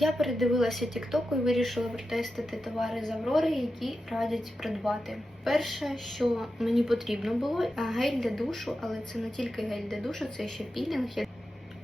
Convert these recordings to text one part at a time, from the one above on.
Я передивилася TikTok і вирішила протестити товари з Аврори, які радять придбати. Перше, що мені потрібно було, гель для душу, але це не тільки гель для душу, це ще пілінг.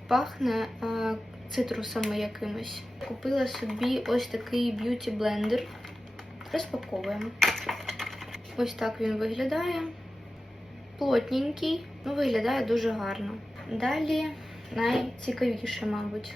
Пахне а, цитрусами якимось. Купила собі ось такий б'юті блендер. Розпаковуємо. Ось так він виглядає. Плотненький, ну виглядає дуже гарно. Далі найцікавіше, мабуть.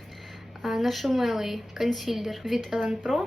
Нашумелий консилер від Ellen Pro.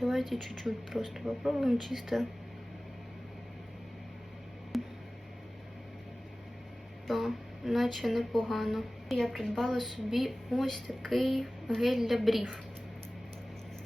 Давайте чуть-чуть просто попробуем чисто. То, наче непогано. Я придбала собі ось такий гель для брів.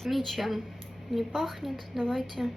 Нічим не пахнет. Давайте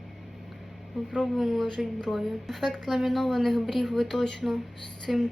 попробуємо ложити брові. Ефект ламінованих брів ви точно з цим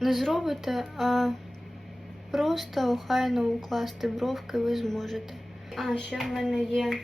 не зробите, а просто охайно укласти бровки ви зможете. А, ще в мене є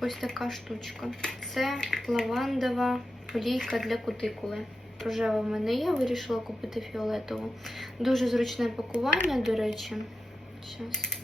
ось така штучка. Це лавандова олійка для кутикули. Рожева в мене є, вирішила купити фіолетову. Дуже зручне пакування, до речі. Зараз.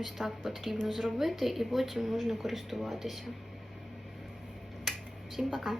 Ось так потрібно зробити, і потім можна користуватися. Всім пока!